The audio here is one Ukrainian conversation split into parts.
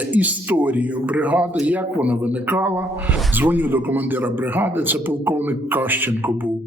подає історію бригади, як вона виникала. Дзвоню до командира бригади, це полковник Кащенко був.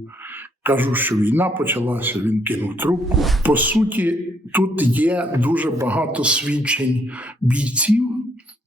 Кажу, що війна почалася, він кинув трубку. По суті, тут є дуже багато свідчень бійців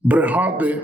бригади.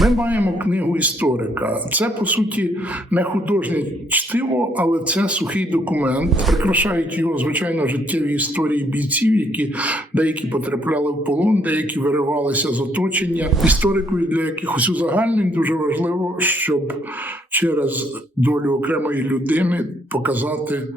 Ми маємо книгу історика. Це по суті не художнє чтиво, але це сухий документ. Прикрашають його звичайно життєві історії бійців, які деякі потрапляли в полон, деякі виривалися з оточення. Історикові для якихось узагальнень дуже важливо, щоб через долю окремої людини показати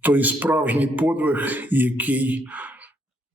той справжній подвиг, який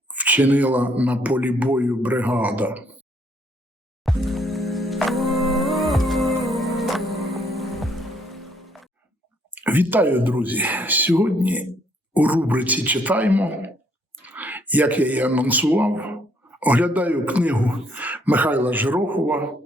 вчинила на полі бою бригада. Вітаю, друзі! Сьогодні у рубриці читаємо, як я і анонсував, оглядаю книгу Михайла Жирохова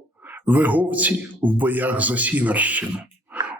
Виговці в боях за Сіверщину.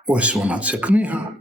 Ось вона ця книга.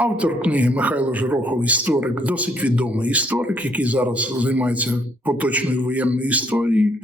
Автор книги Михайло Жирохов, історик, досить відомий історик, який зараз займається поточною воєнною історією,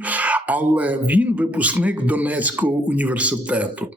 але він випускник Донецького університету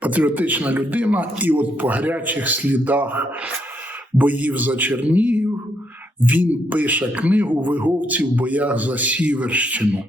патріотична людина, і от по гарячих слідах боїв за Чернігів він пише книгу Виговці в боях за Сіверщину.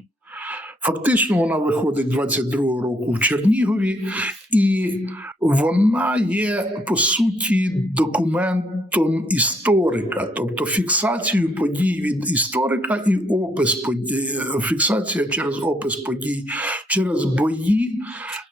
Фактично, вона виходить 22-го року в Чернігові, і вона є по суті документом історика, тобто фіксацією подій від історика і опис подій, фіксація через опис подій, через бої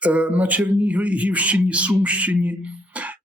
е, на Чернігівщині, Сумщині,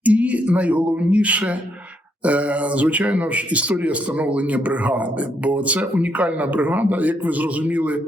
і найголовніше. Е, Звичайно ж, історія становлення бригади, бо це унікальна бригада, як ви зрозуміли,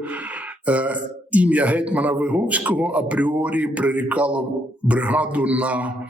ім'я гетьмана Виговського апріорі прирікало бригаду на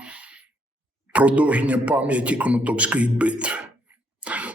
продовження пам'яті Конотопської битви.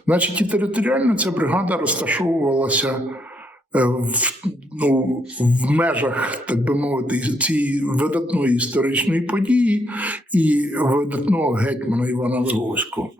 Значить, і територіально ця бригада розташовувалася е, в, ну, в межах, так би мовити, цієї видатної історичної події і видатного гетьмана Івана Виговського.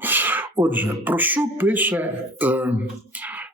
Отже, про що пише е,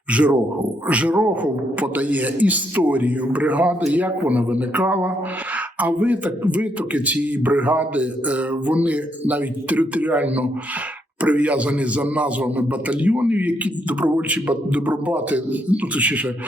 Жирохов. Жирохов подає історію бригади, як вона виникала. А виток, витоки цієї бригади, е, вони навіть територіально прив'язані за назвами батальйонів, які добровольчі добробати, ну точніше,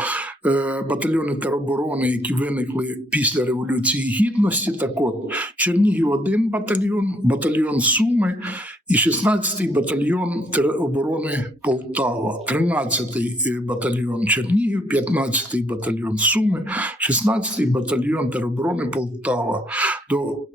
е, батальйони тероборони, які виникли після Революції Гідності. Так от Чернігів один батальйон, батальйон Суми і 16-й батальйон тероборони Полтава, 13-й батальйон Чернігів, 15-й батальйон Суми, 16-й батальйон тероборони Полтава. До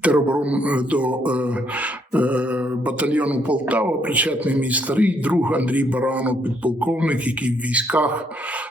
тероборон до е, е, батальйону Полтава, причетний мій старий друг Андрій Баранов, підполковник, який в військах.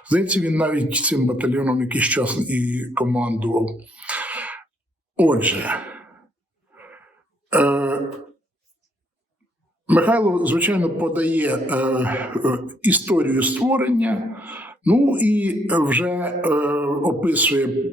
Здається, він навіть цим батальйоном якийсь час і командував. Отже, е, Михайло, звичайно, подає е, е, історію створення, ну і вже е, описує е,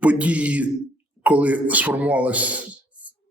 події коли сформувалась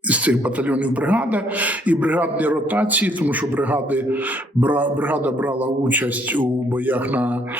з цих батальйонів бригада і бригадні ротації, тому що бригади, бригада брала участь у боях на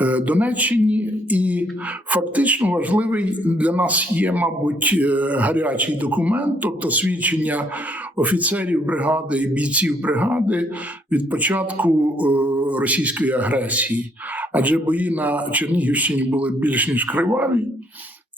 е, Донеччині, і фактично важливий для нас є, мабуть, е, гарячий документ, тобто свідчення офіцерів бригади і бійців бригади від початку е, російської агресії, адже бої на Чернігівщині були більш ніж криваві.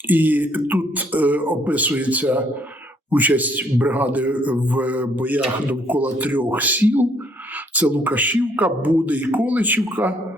І тут е, описується участь бригади в боях довкола трьох сіл: це Лукашівка, Буде і Количівка.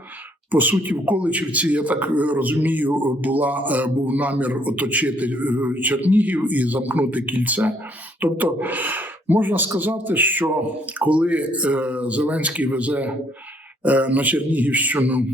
По суті, в Количівці, я так розумію, була, е, був намір оточити е, Чернігів і замкнути кільце. Тобто, можна сказати, що коли е, Зеленський везе е, на Чернігівщину.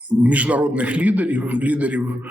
Е, міжнародних лідерів, лідерів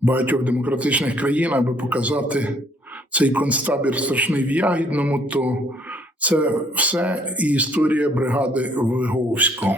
багатьох демократичних країн, аби показати цей концтабір страшний в Ягідному, то це все історія бригади Виговського.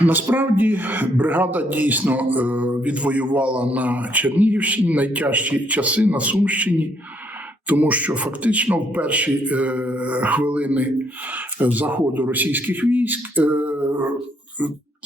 Насправді бригада дійсно е, відвоювала на Чернігівщині найтяжчі часи на Сумщині, тому що фактично в перші е, хвилини заходу російських військ е,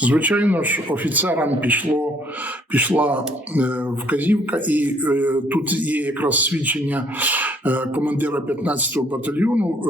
Звичайно ж, офіцерам пішло, пішла е, вказівка, і е, тут є якраз свідчення е, командира 15-го батальйону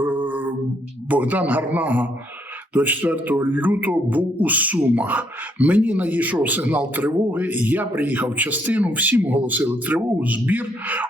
Богдан Гарнага. 24 лютого був у Сумах. Мені надійшов сигнал тривоги. Я приїхав в частину, всім оголосили тривогу, збір.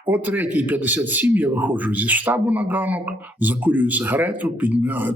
О 3.57 я виходжу зі штабу на ганок, закурюю сигарету,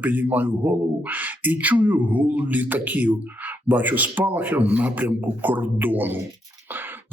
підіймаю голову і чую гул літаків. Бачу спалахи в напрямку кордону.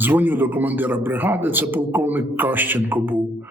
Дзвоню до командира бригади, це полковник Кащенко був.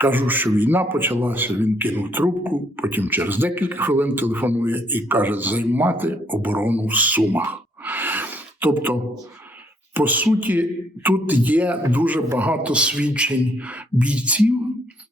Кажу, що війна почалася. Він кинув трубку, потім через декілька хвилин телефонує і каже: займати оборону в Сумах. Тобто, по суті, тут є дуже багато свідчень бійців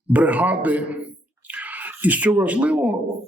бригади. І що важливо,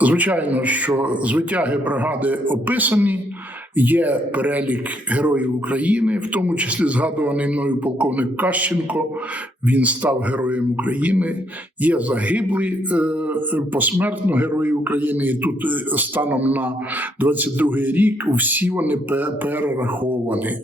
звичайно, що звитяги бригади описані. Є перелік героїв України, в тому числі згадуваний мною полковник Кащенко. Він став героєм України. Є загиблі е, посмертно герої України. І тут е, станом на 22-й рік всі вони пе- перераховані.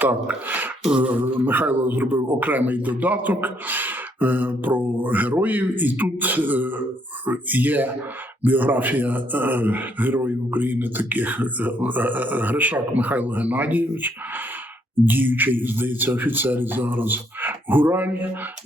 Так, е, Михайло зробив окремий додаток про героїв, і тут е, є біографія е, героїв України, таких е, е, Гришак Михайло Геннадійович, діючий, здається, офіцер зараз. Гураль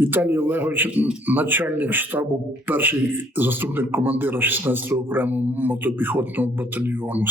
Віталій Олегович, начальник штабу, перший заступник командира 16-го окремого мотопіхотного батальйону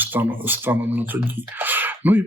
станом на тоді. Ну і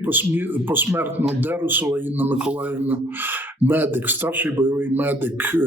посмертно Дерусова Інна Миколаївна, медик, старший бойовий медик е,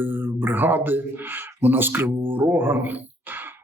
бригади, вона з Кривого Рога.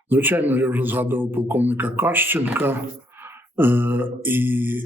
Звичайно, я вже згадував полковника Кащенка. Е, і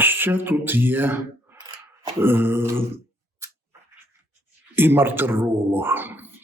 ще тут є е, і мартиролог.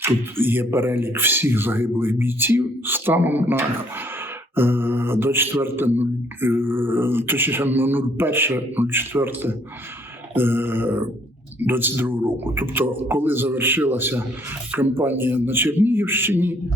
Тут є перелік всіх загиблих бійців станом на е, 24, е, точніше на 01, 04 е, 22 року. Тобто, коли завершилася кампанія на Чернігівщині,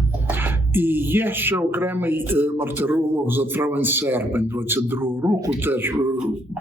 і є ще окремий е, мартиролог за травень-серпень 22-го року, теж е,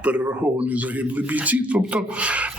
перераховані загиблі бійці. Тобто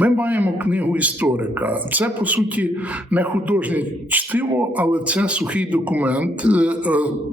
ми маємо книгу історика. Це по суті не художнє чтиво, але це сухий документ. Е,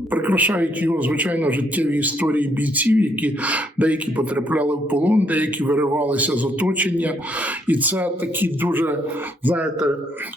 Прикрашають його, звичайно, життєві історії бійців, які деякі потрапляли в полон, деякі виривалися з оточення. І це такі дуже, знаєте,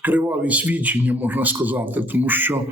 криваві свідчення, можна сказати, тому що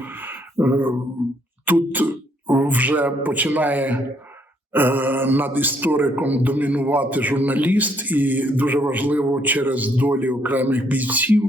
тут вже починає е, над істориком домінувати журналіст, і дуже важливо через долі окремих бійців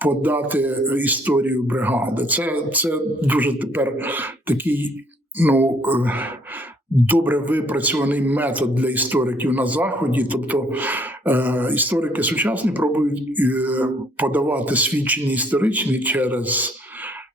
подати історію бригади. Це, це дуже тепер такий, ну. е, Добре випрацьований метод для істориків на заході, тобто е, історики сучасні пробують е, подавати свідчення історичні через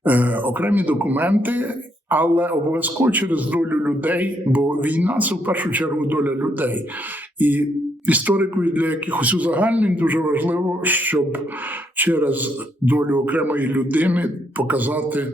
е, окремі документи, але обов'язково через долю людей, бо війна це в першу чергу доля людей. І історику для якихось узагальнень дуже важливо, щоб через долю окремої людини показати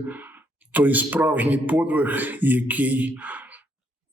той справжній подвиг, який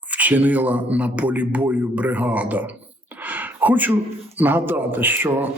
вчинила на полі бою бригада. Хочу нагадати, що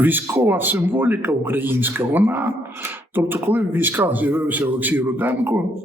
військова символіка українська, вона, тобто, коли в військах з'явився Олексій Руденко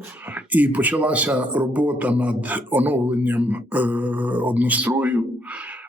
і почалася робота над оновленням е, однострою,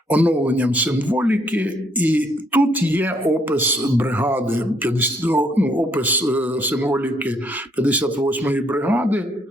оновленням символіки, і тут є опис бригади, 50, ну, опис е, символіки 58-ї бригади.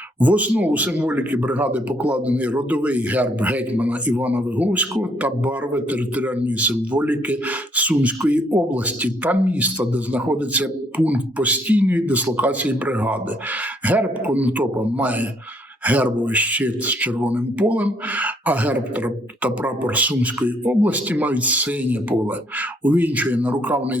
В основу символіки бригади покладений родовий герб гетьмана Івана Виговського та барви територіальної символіки Сумської області та міста, де знаходиться пункт постійної дислокації бригади. Герб конотопа має гербовий щит з червоним полем, а герб та прапор Сумської області мають синє поле. Увінчує нарукавний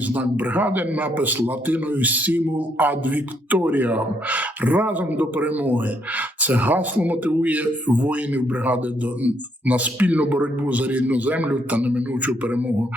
знак бригади напис латиною символ ад Вікторіам разом до перемоги. Це гасло мотивує воїнів бригади до на спільну боротьбу за рідну землю та неминучу перемогу.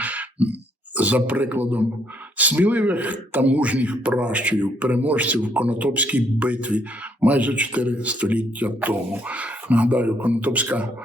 За прикладом сміливих та мужніх пращурів, переможців в Конотопській битві майже чотири століття тому. Нагадаю, Конотопська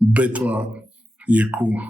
битва, яку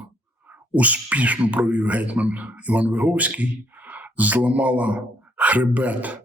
успішно провів гетьман Іван Виговський, зламала хребет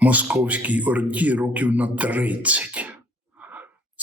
московській орді років на 30.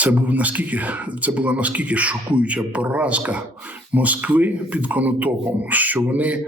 Це, був наскільки, це була наскільки шокуюча поразка Москви під Конотопом, що вони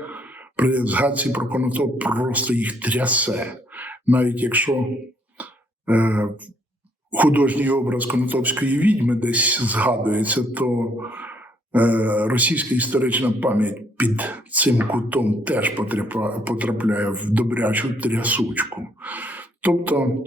при згадці про Конотоп просто їх трясе. Навіть якщо е, художній образ Конотопської відьми десь згадується, то е, російська історична пам'ять під цим кутом теж потрапляє в добрячу трясучку. Тобто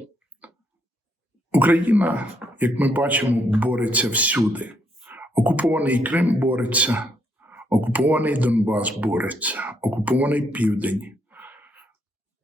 Україна, як ми бачимо, бореться всюди. Окупований Крим бореться, окупований Донбас бореться, окупований Південь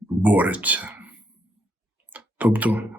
бореться. Тобто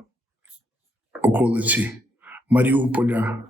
околиці Маріуполя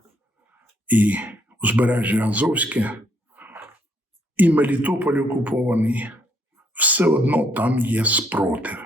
і узбережжя Азовське, і Мелітополь окупований, все одно там є спротив.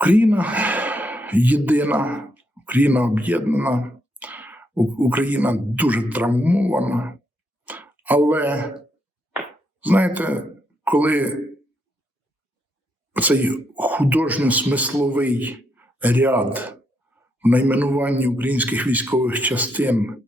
Україна єдина, Україна об'єднана, Україна дуже травмована. Але, знаєте, коли цей художньо-смисловий ряд в найменуванні українських військових частин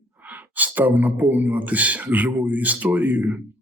став наповнюватись живою історією,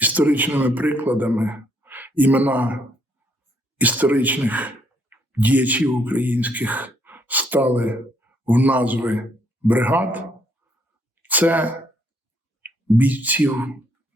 історичними прикладами, імена історичних діячів українських стали в назви бригад, це бійців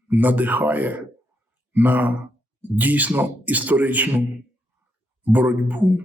надихає на дійсно історичну боротьбу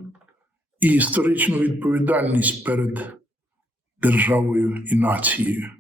і історичну відповідальність перед державою і нацією.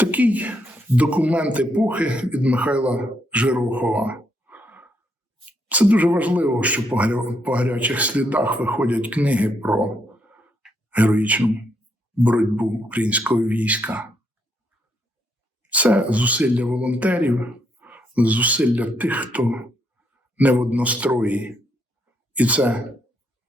Такий документ епохи від Михайла Жирохова. Це дуже важливо, що по, гаря- по гарячих слідах виходять книги про героїчну боротьбу українського війська. Це зусилля волонтерів, зусилля тих, хто не в однострої. І це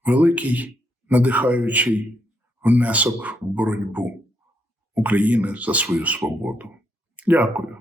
великий надихаючий внесок в боротьбу України за свою свободу. Дякую.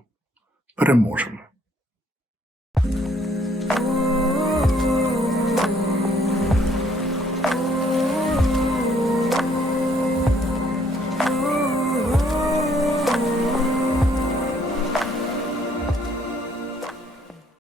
Переможемо.